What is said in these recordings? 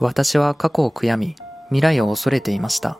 私は過去を悔やみ、未来を恐れていました。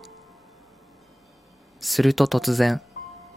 すると突然、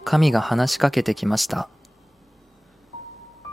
神が話しかけてきました。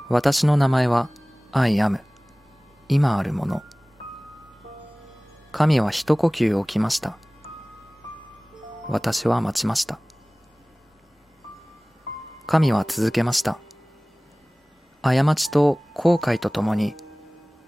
私の名前は I am 今あるもの。神は一呼吸置きました。私は待ちました。神は続けました。過ちと後悔とともに、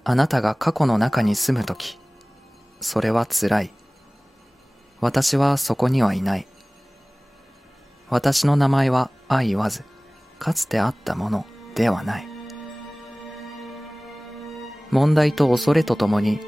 あなたが過去の中に住むとき、それは辛い。私はそこにはいない。私の名前は愛言わず、かつてあったものではない。問題と恐れとともに、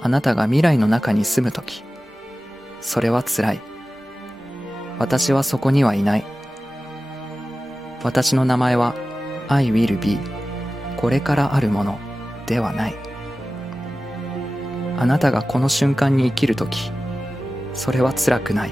あなたが未来の中に住むとき、それは辛い。私はそこにはいない。私の名前は I will be これからあるものではない。あなたがこの瞬間に生きる時、それは辛くない。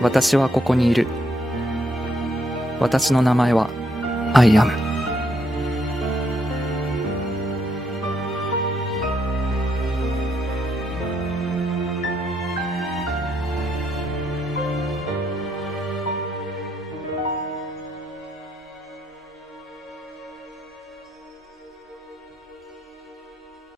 私はここにいる。私の名前はアイアム。